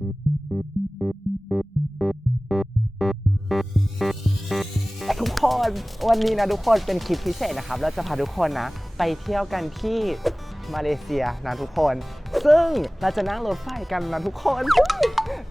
ทุกคนวันนี้นะทุกคนเป็นคลิปพิเศษนะครับเราจะพาทุกคนนะ ไปเที่ยวกันที่มาเลเซียนะทุกคน ซึ่งเราจะนั่งรถไฟกันนะทุกคน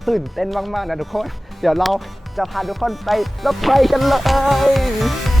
ตื่นเต้นมากๆนะทุกคน เดี๋ยวเราจะพาทุกคนไปรถไฟกันเลย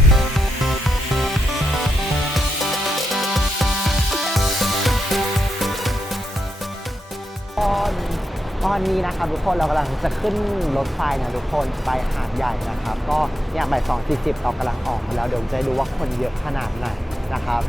ตอนนี้นะครับทุกคนเรากำลังจะขึ้นรถไฟนะทุกคนไปหาดใหญ่นะครับ ก็อย่างบ่ายสองสี่สิบเรากำลังออกแล้วเดี๋ยวจะดูว่าคนเยอะขนาดไหนนะครับ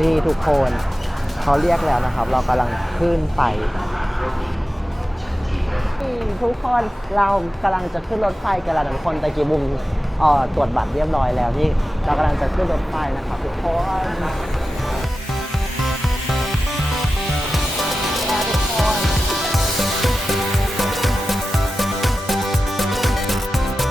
นี่ทุกคนเขาเรียกแล้วนะครับ เรากำลังขึ้นไปทุกคนเรากำลังจะขึ้นรถไฟกันแล้วทุกคนแต่กี้บุมอ่อตรวจบัตรเรียบร้อยแล้วนี่เรากำลังจะขึ้นรถไฟนะครับทุกคน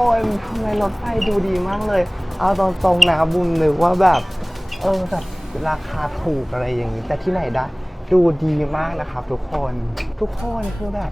คนทำไมรถไฟดูดีมากเลย เอาตรงๆนะบุญนึกว่าแบบ เออแบบราคาถูกอะไรอย่างนี้ แต่ที่ไหนได้ ดูดีมากนะครับ ทุกคนทุกคนคือแบบ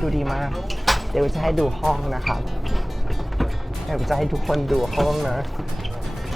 ดูดีมาก เดี๋ยวจะให้ดูห้องนะครับเดี๋ยวจะให้ทุกคนดูห้องนะ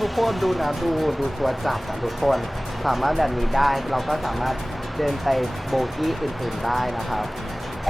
ทุกคนดูนะดูดูตัวจับอะทุกคนสามารถแบบนี้ได้เราก็สามารถเดินไปโบกี้อื่นๆได้นะครับ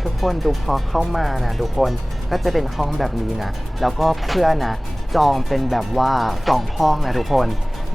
ทุกคนดูพอเข้ามานะทุกคน ก็จะเป็นห้องแบบนี้นะ แล้วก็เพื่อนนะจองเป็นแบบว่าสองห้องนะทุกคน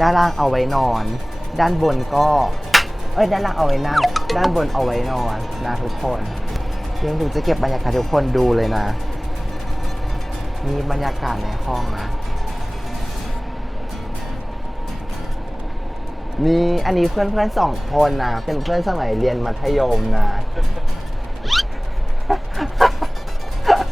ด้านล่างเอาไว้นอน ด้านบนก็ เอ้ยด้านล่างเอาไว้นั่ง ด้านบนเอาไว้นอนนะทุกคนเดี๋ยวผมจะเก็บบรรยากาศทุกคนดูเลยนะ มีบรรยากาศในห้องนะนี่อันนี้เพื่อนเพื่อนๆสองคนนะ เป็นเพื่อนสมัยเรียนมัธยมนะ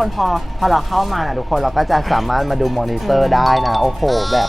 คนพอพอเราเข้ามานะทุกคนเราก็จะสามารถมาดูมอนิเตอร์ได้นะโอ้โห แบบ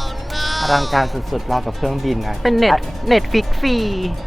อลังการสุดๆเรากับเครื่องบินนะเป็นเน็ตเน็ตฟิกฟรี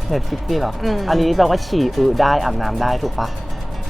เน็ตฟิกนี่เหรอ อืม อันนี้เราก็ฉี่อือได้อาบน้ำได้ถูกปะ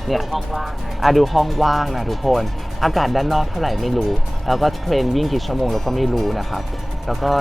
เนี่ยห้องว่างอะดูห้องว่างนะทุกคน อากาศด้านนอกเท่าไหร่ไม่รู้ แล้วก็เทรนวิ่งกี่ชั่วโมงเราก็ไม่รู้นะครับ แล้วก็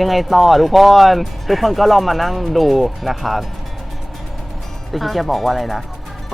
ยังไงต่อทุกคน ทุกคนก็ลองมานั่งดูนะครับตะกี้แกบอกว่าอะไรนะ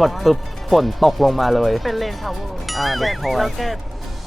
กดปุ๊บฝ นตกลงมาเลย เป็นเลนทาวเวอร์อ่าเดี๋ยวโทรแล้วแก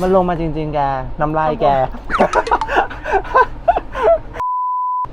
มันลงมาจริง ๆ แก น้ำลายแก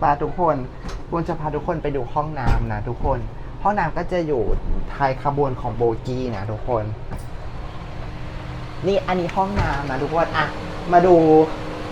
ปาทุกคนบุญจะพาทุกคนไปดูห้องน้ำนะทุกคน ห้องน้ำก็จะอยู่ท้ายขบวนของโบกี้นะทุกคน นี่อันนี้ห้องน้ำนะทุกคน อะ มาดู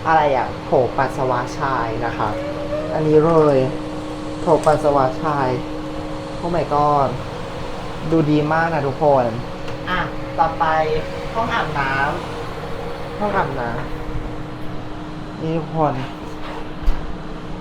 อะไรอะโถปัสสาวะชายนะคะ อันนี้เลยโถปัสสาวะชาย โอ้ my god ดูดีมากนะทุกคน อะ ต่อไปห้องอาบน้ำห้องอาบน้ำนี่ทุกคน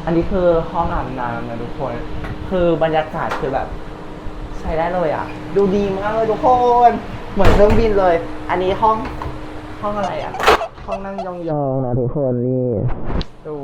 อันนี้คือห้องอาบน้ำนะทุกคน คือบรรยากาศคือแบบ ใช้ได้เลยอะ ดูดีมากเลยทุกคน เหมือนเครื่องบินเลย อันนี้ห้องห้องอะไรอะ ห้องนั่งยองๆนะทุกคนนี่ดู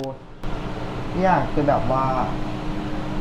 เนี่ยคือแบบว่า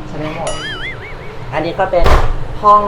ใช้ได้หมด อันนี้ก็เป็นห้อง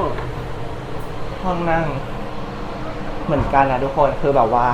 ห้องนั่ง เหมือนกันนะทุกคนคือแบบว่า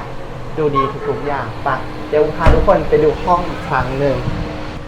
ดูดีทุกๆอย่างปะเดี๋ยวพาทุกคนไปดูห้องอีกครั้งหนึ่ง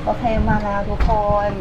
โอเคมาแล้วทุกคน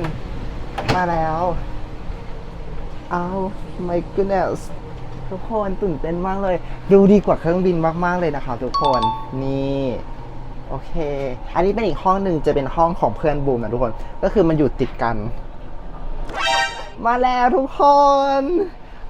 มาแล้วเอา my goodness ทุกคนตื่นเต้นมากเลย ดูดีกว่าเครื่องบินมากๆเลยนะครับทุกคนนี่โอเค อันนี้เป็นอีกห้องหนึ่งจะเป็นห้องของเพื่อนบูมนะทุกคน ก็คือมันอยู่ติดกัน มาแล้วทุกคน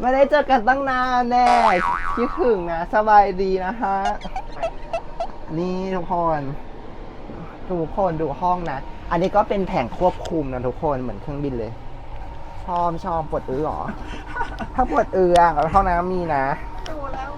ไม่ได้เจอกันตั้งนานแน่คิดถึงนะ สบายดีนะฮะ นี่ทุกคนทุกคนดูห้องนะ อันนี้ก็เป็นแผงควบคุมนะทุกคนเหมือนเครื่องบินเลยชอบชอบปวดอือหรอ ถ้าปวดอืออะเท่านั้นมีนะดูแล้ว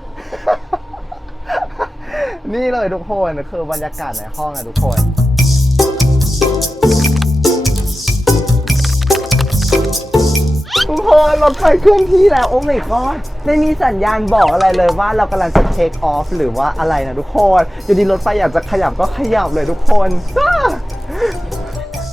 นี่เลยทุกคน คือบรรยากาศในห้องนะทุกคน ทุกคนรถไฟเคลื่อนที่แล้ว โอ้ my god ไม่มีสัญญาณบอกอะไรเลยว่าเรากำลังจะ take off หรือว่าอะไรนะทุกคนอยู่ดีรถไฟอยากจะขยับก็ขยับเลยทุกคน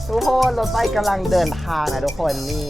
ทุกคนรถไฟกำลังเดินทางนะทุกคนนี่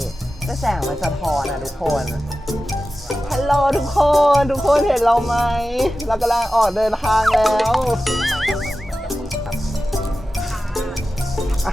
ก็แสงมันสะท้อนนะทุกคนฮัลโหลทุกคน ทุกคนเห็นเราไหมเรากำลังออกเดินทางแล้ว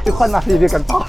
ทุกคนมารีวิวกันต่อ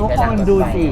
ทุกคนดูสิ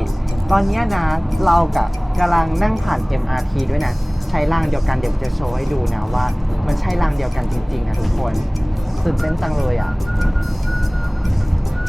ตอนนี้นะเรากับกำลังนั่งผ่าน MRT ด้วยนะ ใช้รางเดียวกันเดี๋ยวจะโชว์ให้ดูนะว่า มันใช่รางเดียวกันจริงๆนะทุกคนตื่นเต้นจังเลยอะ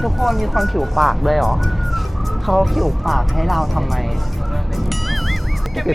ทุกคนมีคนผิวปากด้วยเหรอเขาผิวปากให้เราทำไมแกไม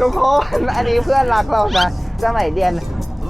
ทุกคนอันนี้เพื่อนรักเรานะสมัยเรียน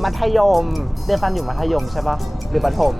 มัธยมเรียนฟันอยู่มัธยมใช่ปะหรือประถม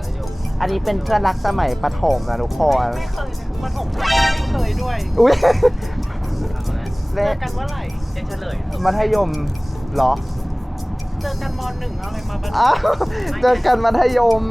อันนี้เป็นเพื่อนรักสมัยประถมนะทุกคนไม่เคยมาถมไม่เคยด้วยอุ้ยเจเละอกันเมื่อไหร่มัธยมเหรอเจอกันมหนึ่งอะไรมาบ้างอ้าวเจอกันมัธยม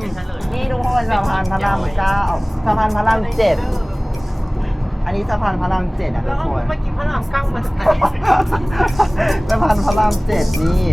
นี่ทุกคนสะพานพระรามเก้าสะพานพระรามเจ็ดอันนี้สะพานพระรามเจ็ดอะแล้ทุวกคน เมื่อกี้พระรามเก้ามาจากไหน สะพานพระรามเจ็ดนี่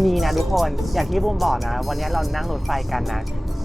ครับวันนี้นะทุกคน อย่างที่บุ้มบอกนะ วันนี้เรานั่งรถไฟกันนะ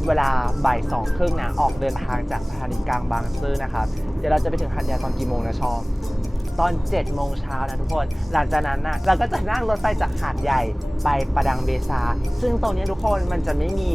เวลาบ่ายสองครึ่งนะ ออกเดินทางจากสถานีกลางบางซื่อนะครับ เดี๋ยวเราจะไปถึงหัดใหญ่ตอนกี่โมงนะชอบตอน7โมงเช้านะทุกคน หลังจากนั้นนะเราก็จะนั่งรถไฟจากหาดใหญ่ไปประดังเบซา ซึ่งตรงนี้ทุกคนมันจะไม่มี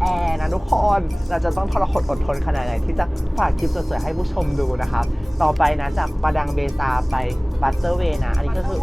แอร์นะทุกคน เราจะต้องทรหดอดทนขนาดไหนที่จะฝากคลิปสวยๆให้ผู้ชมดูนะครับ ต่อไปนะจากประดังเบซาไปบัตเตอร์เวย์นะ อันนี้ก็คือ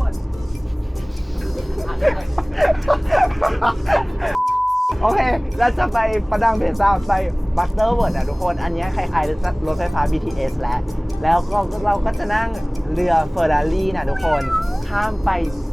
โอเค เราจะไปประดังเบซาไปบัตเตอร์เวิร์ดอะทุกคน อันนี้คล้ายๆรถไฟฟ้า BTS แล้ว แล้วก็เราก็จะนั่งเรือเฟอร์รารี่นะทุกคน ข้ามไป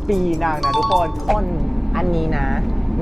ปีนังนะทุกคนต้นอันนี้นะ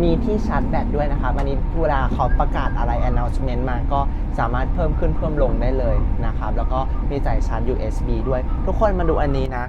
มีที่ชาร์จแบตด้วยนะครับอันนี้เวลาเขาประกาศอะไร announcement มาก็สามารถเพิ่มขึ้นเพิ่มลงได้เลยนะครับ แล้วก็มีจ่ายชาร์จ USB ด้วย ทุกคนมาดูอันนี้นะ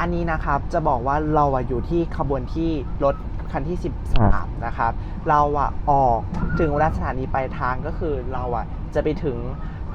อันนี้นะครับจะบอกว่าเราอยู่ที่ขบวนที่รถ คันที่ 13 นะครับ เราอะออกถึงเวลาสถานีปลายทางก็คือเราอะจะไปถึง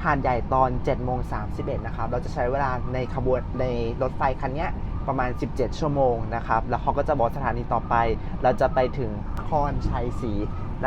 หาดใหญ่ตอน7โมง31นะครับ เราจะใช้เวลาในขบวนในรถไฟคันเนี้ยประมาณ 17 ชั่วโมงนะครับ แล้วเขาก็จะบอกสถานีต่อไป เราจะไปถึงคอนชัยศรี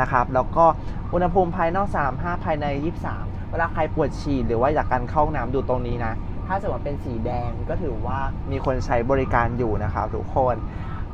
นะครับ แล้วก็อุณหภูมิภายนอก 35 ภายใน 23 เวลาใครปวดฉี่หรือว่าอยากการเข้าห้องน้ำดูตรงนี้นะ ถ้าสมมติเป็นสีแดงก็ถือว่ามีคนใช้บริการอยู่นะครับทุกคน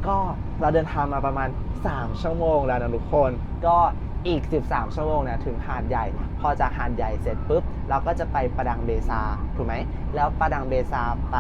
ก็เราเดินทางมาประมาณ 3 ชั่วโมงแล้วนะทุกคน ก็อีก 13 ชั่วโมงเนี่ยถึงหาดใหญ่ พอจากหาดใหญ่เสร็จปุ๊บ เราก็จะไปประดังเบซา ถูกไหม แล้วประดังเบซาไป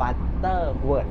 บัตเตอร์เวิร์ด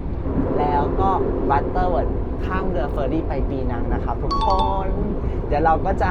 แล้วก็บัตเตอร์เวิร์ดข้ามเรือเฟอร์รี่ไปปีนังนะครับทุกคน เดี๋ยวเราก็จะ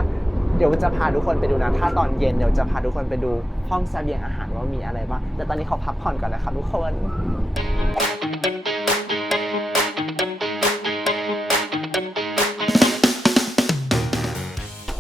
เดี๋ยวจะพาทุกคนไปดูนะ ถ้าตอนเย็นเดี๋ยวจะพาทุกคนไปดูห้องเสบียงอาหารว่ามีอะไรบ้าง แต่ตอนนี้ขอพักผ่อนก่อนนะครับทุกคน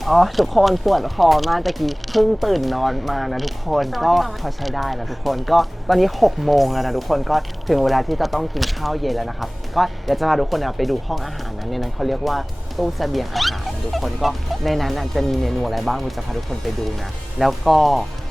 อ๋อทุกคนปวดคอมากตะกี้เพิ่งตื่นนอนมานะทุกคนก็พอใช้ได้นะทุกคนก็ตอนนี้ 6 โมงแล้วนะทุกคนก็ถึงเวลาที่จะต้องกินข้าวเย็นแล้วนะครับ ก็เดี๋ยวจะพาทุกคนนะไปดูห้องอาหารนะในนั้นเขาเรียกว่าตู้เสบียงอาหารนะทุกคนก็ในนั้นน่ะจะมีเมนูอะไรบ้างผมจะพาทุกคนไปดูนะแล้วก็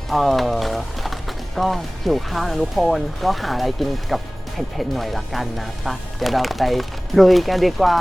เออก็หิวข้าวนะทุกคนก็หาอะไรกินกับเผ็ดๆหน่อยละกันนะไปะเดี๋ยวเราไปลุยกันดีกว่า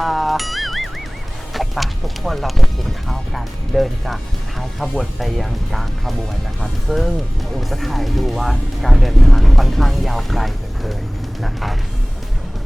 ไปทุกคนเราไปกินข้าวกัน เดินจากท้ายขบวนไปยังกลางขบวนนะครับ ซึ่งเดี๋จะถ่ายดูว่าการเดินทางค่อนข้างยาวไกลเหลือเกินนะครับ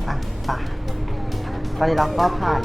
อะไปตอนนี้เราก็ผ่าน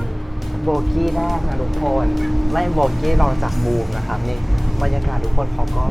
โบกี้แรกนะทุกคนไม่โบกี้รองจากบูมนะครับนี่บรรยากาศทุกคนเขาก็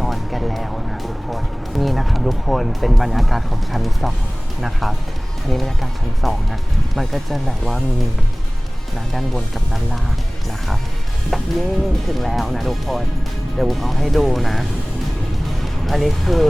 นอนกันแล้วนะทุกคนนี่นะครับทุกคนเป็นบรรยากาศของชั้นสองนะครับอันนี้บรรยากาศชั้นสองนะมันก็จะแบบว่ามี นะด้านบนกับด้านล่างนะครับ เย้ถึงแล้วนะทุกคนเดี๋ยวผมเอาให้ดูนะ อันนี้คือ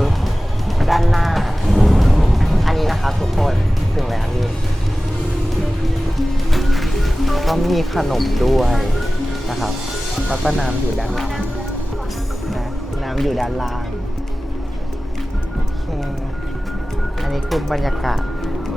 ด้านหน้า อันนี้นะครับทุกคนถึงแล้วนี่ก็มีขนมด้วยนะครับแล้วก็น้ำอยู่ด้านล่างนะน้ำอยู่ด้านล่างโอเคอันนี้คือบรรยากาศ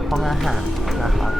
ห้องอาหารนะครับ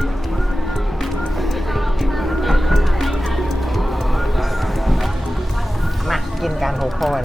มากินกันทุกคน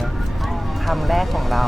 คำแรกของเรา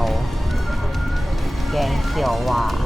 แกงเขียวหวาน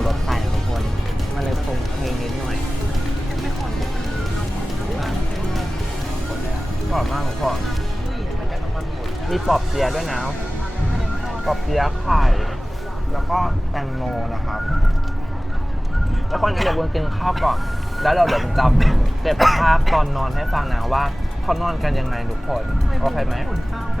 แล้วคนนี้เดี๋ยววนกินข้าวก่อน แล้วเราเดี๋ยวจำเก็บภาพตอนนอนให้ฟังนะว่าเขานอนกันยังไงทุกคนโอเคไหมขุนข้าวไป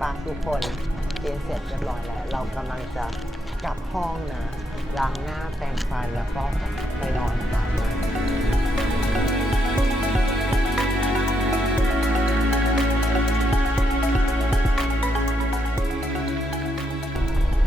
ปาทุกคนเกณฑ์เสร็จเรียบร้อยแล้ว เรากำลังจะกลับห้องนะล้างหน้าแปรงฟันแล้วก็ไปนอนกัน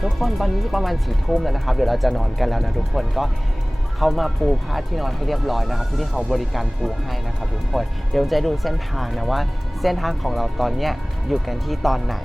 ทุกคนตอนนี้ประมาณสี่ทุ่มแล้วนะครับ เดี๋ยวเราจะนอนกันแล้วนะทุกคนก็เขามาปูผ้าที่นอนให้เรียบร้อยนะครับที่ที่เขาบริการปูให้นะครับทุกคนเดี๋ยวจะดูเส้นทางนะว่า เส้นทางของเราตอนเนี้ยอยู่กันที่ตอนไหน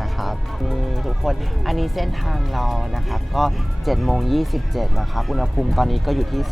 นะครับนี่ทุกคนอันนี้เส้นทางเรานะครับก็7โมง27นะครับอุณหภูมิตอนนี้ก็อยู่ที่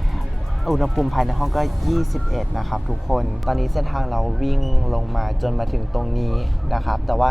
33อุณหภูมิภายในห้องก็ 21 นะครับทุกคน ตอนนี้เส้นทางเราวิ่งลงมาจนมาถึงตรงนี้นะครับ แต่ว่า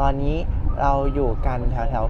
ตอนนี้เราอยู่กันแถวแถว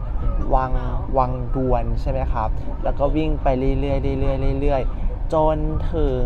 วังวังดวนใช่ไหมครับ แล้วก็วิ่งไปเรื่อยๆเรื่อยๆเรื่อยๆ จนถึง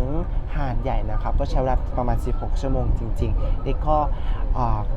หาดใหญ่นะครับ ก็ใช้เวลาประมาณ 16 ชั่วโมงจริงๆ นี่ก็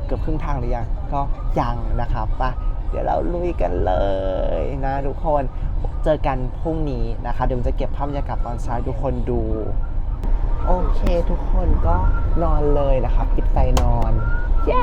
เกือบครึ่งทางหรือยัง ก็ยังนะครับปะเดี๋ยวเราลุยกันเลยนะทุกคน เจอกันพรุ่งนี้นะคะ เดี๋ยวจะเก็บภาพบรรยากาศตอนเช้าทุกคนดู โอเคทุกคนก็นอนเลยนะครับ ปิดไฟนอนย่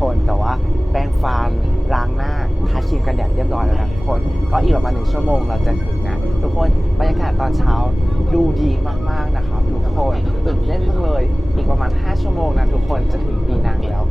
คนแต่ว่าแปรงฟันล้างหน้าทาครีมกันแดดเรียบร้อยแล้วนะทุกคน ก็อีกประมาณหนึ่งชั่วโมงเราจะถึงนะทุกคนบรรยากาศตอนเช้าดูดีมากๆนะครับทุกคนตื่นเต้นมากเลย อีกประมาณ 5 ชั่วโมงนะทุกคนจะถึงปีนังแล้ว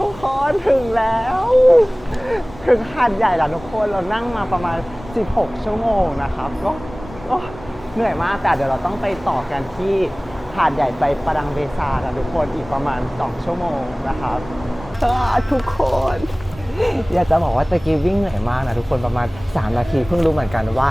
ทุกคนถึงแล้ว ถึงหาดใหญ่แล้วทุกคนเรานั่งมาประมาณ 16 ชั่วโมงนะครับก็เหนื่อยมากแต่เดี๋ยวเราต้องไปต่อกันที่ หาดใหญ่ไปประดังเบซานะทุกคนอีกประมาณ 2 ชั่วโมงนะครับอ่าทุกคน อยากจะบอกว่าตะกี้วิ่งเหนื่อยมากนะทุกคนประมาณ 3 นาทีเพิ่งรู้เหมือนกันว่า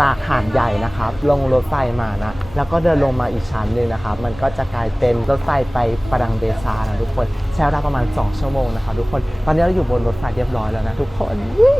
จากหาดใหญ่นะครับ ลงรถไฟมานะ แล้วก็เดินลงมาอีกชั้นหนึ่งนะครับ มันก็จะกลายเป็นรถไฟไปประดังเบซานะทุกคนใช้เวลาประมาณ 2 ชั่วโมงนะครับทุกคนตอนนี้เราอยู่บนรถไฟเรียบร้อยแล้วนะทุกคนวิ่ง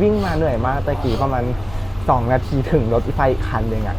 วิ่งมาเหนื่อยมากตะกี้ประมาณ 2 นาทีถึงรถไฟอีกคันหนึ่งอะ่ะ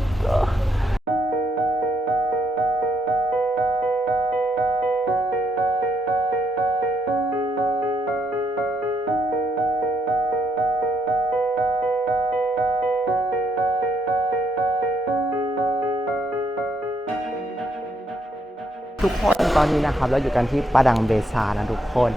อนนี้นะครับเราอยู่กันที่ปาดังเบซานะทุกคน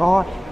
ก็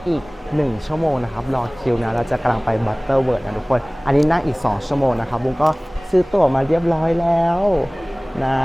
อีก 1 ชั่วโมงนะครับรอคิวนะเราจะกำลังไปบัตเตอร์เวิร์ดนะทุกคน อันนี้นั่งอีก 2 ชั่วโมงนะครับบุ้งก็ซื้อตั๋วมาเรียบร้อยแล้วนะ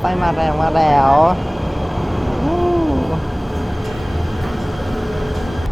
ไฟมาแรงมาแล้ว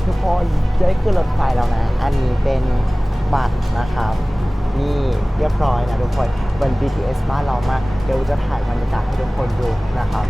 ทุกคนจะได้ขึ้นรถไฟแล้วนะ อันนี้เป็นบัตรนะครับนี่เรียบร้อยนะทุกคนบน BTS บ้านเรามา เดี๋ยวจะถ่ายบรรยากาศให้ทุกคนดูนะครับ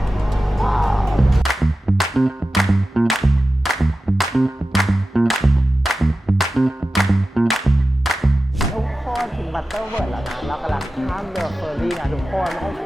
ทุกคนถึงบัตเตอร์เวิร์ดแล้วนะ เรากำลังข้ามเรือเฟอร์รี่นะทุกคนโอ้โห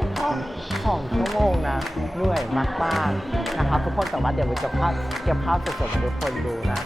สองชั่วโมงนะเหนื่อยมากบ้างๆนะครับ ทุกคนแต่ว่าเดี๋ยวไปเก็บภาพเก็บภาพสดๆให้ทุกคนดูนะ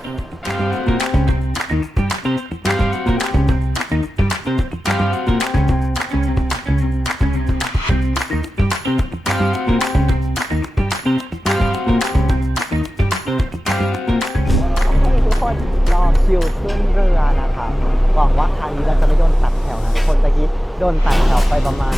หวังว่าครั้งนี้เราจะไม่โดนตัดแถวนะทุกคนตะกี้โดนตัดแถวไปประมาณ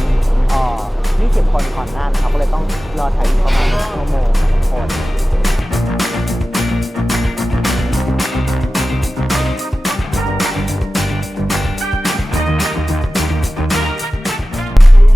เอ่อ20 คนก่อนหน้านะครับก็เลยต้องรอแถวอีกประมาณชั่วโมงทุกคน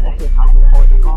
โอเคครับทุกคนก็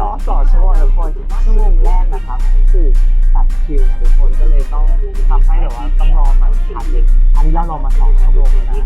รอสองชั่วโมงทุกคนชั่วโมงแรกนะครับถูกตัดคิวนะทุกคนก็เลยต้องทำให้แบบว่าต้องรอมาทันเลยอันนี้เรารอมาสองชั่วโมงแล้วนะ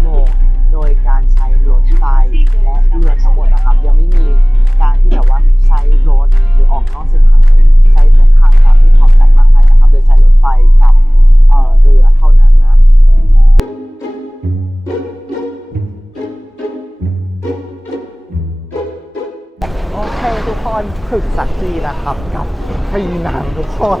ถึกสักทีนะครับ กับคดีหนังทุกคน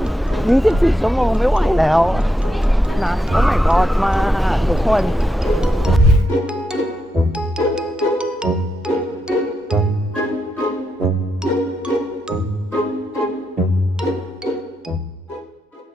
24ชั่วโมงไม่ไหวแล้วนะโอ้ my god มากทุกคน